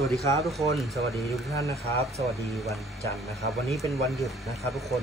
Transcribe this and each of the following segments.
สวัสดีครับทุกคนสวัสดีทุกท่านนะครับ สวัสดีวันจันทร์นะครับ วันนี้เป็นวันหยุดนะครับ ทุกคน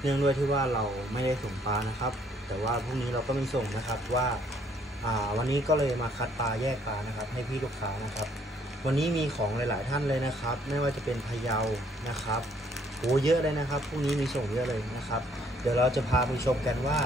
เนื่องด้วยที่ว่าเราไม่ได้ส่งปลานะครับ แต่ว่าพรุ่งนี้เราก็มีส่งนะครับว่าอ่าวันนี้ก็เลยมาคัดปลาแยกปลานะครับ ให้พี่ลูกค้านะครับ วันนี้มีของหลาย ๆ ท่านเลยนะครับ ไม่ว่าจะเป็นพะเยานะครับโอ้เยอะเลยนะครับพรุ่งนี้มีส่งเยอะเลยนะครับ เดี๋ยวเราจะพาไปชมกันว่า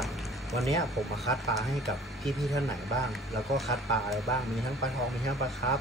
วันเนี้ยผมมาคัดปลาให้กับพี่ ๆ ท่านไหนบ้าง แล้วก็คัดปลาอะไรบ้างมีทั้งปลาทองมีทั้งปลาคร์ฟ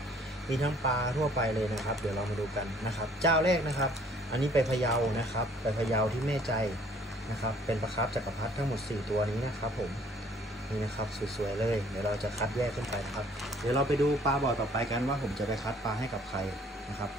มีทั้งปลาทั่วไปเลยนะครับ เดี๋ยวเรามาดูกันนะครับ เจ้าแรกนะครับ อันนี้ไปพะเยานะครับ ไปพะเยาที่แม่ใจนะครับ เป็นปลาคาร์ฟจักรพรรดิทั้งหมด 4 ตัวนี้นะครับ ผมนี่นะครับสวยๆเลย เดี๋ยวเราจะคัดแยกขึ้นไปครับ เดี๋ยวเราไปดูปลาบ่อต่อไปกันว่าผมจะไปคัดปลาให้กับใครนะครับ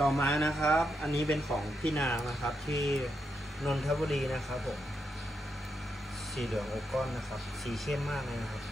ต่อมานะครับ อันนี้เป็นของพี่นางนะครับ ที่นนทบุรีนะครับผมสีเหลืองโอก้อนนะครับ สีเข้มมากเลยนะครับ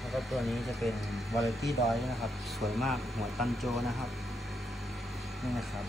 แล้วก็ตัวนี้จะเป็นวาเลตี้ดอยนะครับ สวยมากหัวตันโจนะครับนี่นะครับ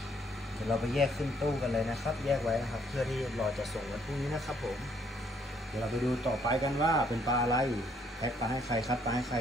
เดี๋ยวเราไปแยกขึ้นตู้กันเลยนะครับ แยกไว้นะครับ เพื่อที่รอจะส่งวันพรุ่งนี้นะครับ ผม เดี๋ยวเราไปดูต่อไปกันว่าเป็นปลาอะไรแพ็คปลาให้ใครคัดปลาให้ใคร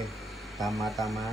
ตามมาตามมา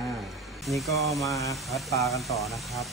นี่ก็มาคัดปลากันต่อนะครับ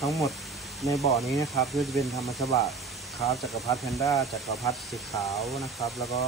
ทั้งหมดในบ่อนี้นะครับก็จะเป็นธรรมชบะครับจักรพรรดิแพนด้าจักรพรรดิสีขาวนะครับ แล้วก็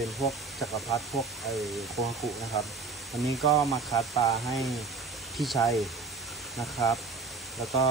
เป็นพวกจักรพรรดิพวกไอโคฮากุนะครับ วันนี้ก็มาคัดปลาให้พี่ชัยนะครับ แล้วก็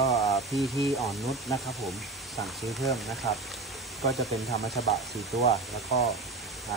พี่ที่อ่อนนุชนะครับ ผมสั่งซื้อเพิ่มนะครับ ก็จะเป็นธรรมชบะสี่ตัว แล้วก็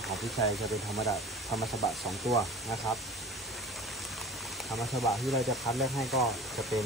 ของพี่ชัยจะเป็นธรรมดาธรรมชบะสองตัวนะครับ ธรรมชบะที่เราจะคัดเลือกให้ก็จะเป็น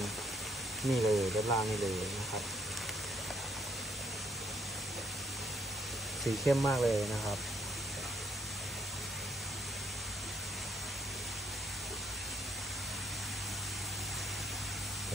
นี่เลยด้านล่างนี่เลยนะครับสีเข้มมากเลยนะครับ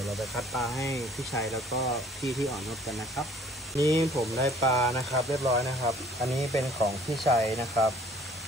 ดี๋ยวเราไปคัดปลาให้พี่ชัยแล้วก็พี่ที่อ่อนนุชกันนะครับ นี่ผมได้ปลานะครับเรียบร้อยนะครับ อันนี้เป็นของพี่ชัยนะครับ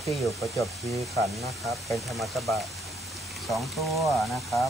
ที่อยู่ประจบคีขันนะครับ เป็นธรรมชบะสองตัวนะครับ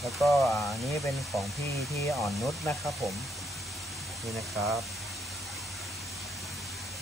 แล้วก็อันนี้เป็นของพี่ที่อ่อนนุชนะครับ ผมนี่นะครับ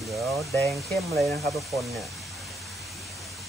เดี๋ยวแดงเข้มเลยนะครับทุกคนเนี่ย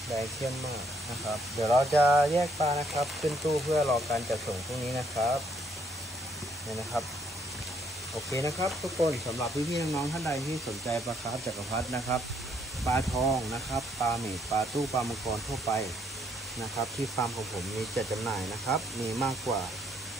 แดงเข้มมากนะครับ เดี๋ยวเราจะแยกปลานะครับ ขึ้นตู้เพื่อรอการจัดส่งพรุ่งนี้นะครับนี่นะครับ โอเคนะครับ ทุกคนสำหรับพี่ๆน้องๆท่านใดที่สนใจปลาคาร์ฟจักรพรรดินะครับ ปลาทองนะครับ ปลาหมีปลาตู้ปลามังกรทั่วไปนะครับ ที่ฟาร์มของผมมีจัดจำหน่ายนะครับ มีมากกว่า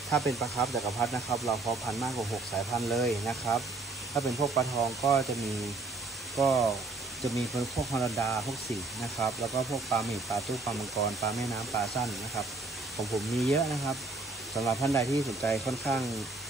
ถ้าเป็นปลาครับจักรพรรดินะครับ เราพาะพันมากกว่า6สายพันธุ์เลยนะครับ ถ้าเป็นพวกปลาทองก็จะมีก็ จะมีพวกฮอลดาพวกสีนะครับ แล้วก็พวกปลาหมี่ปลาตู้ปลามังกรปลาแม่น้ำปลาสั้นนะครับของผมมีเยอะนะครับสำหรับท่านใดที่สนใจค่อนข้าง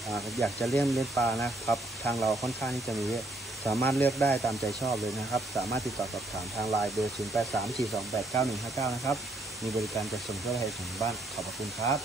ออยากจะเลี้ยงเลี้ยงปลานะครับทางเราค่อนข้างที่จะมีเยอะสามารถเลือกได้ตามใจชอบเลยนะครับ สามารถติดต่อสอบถามทางไลน์เบอร์ 0 8 3 4 2 8 9 1 5 9 นะครับ มีบริการจัดส่งทั่วไทยถึงบ้าน ขอบพระคุณครับ